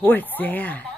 我知啊。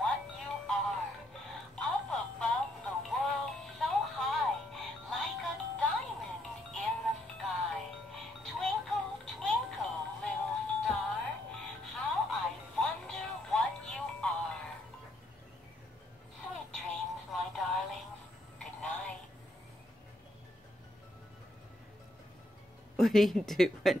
What are you doing?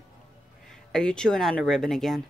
Are you chewing on the ribbon again?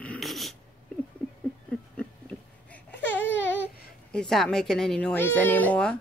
He's not making any noise anymore.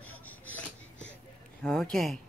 Okay.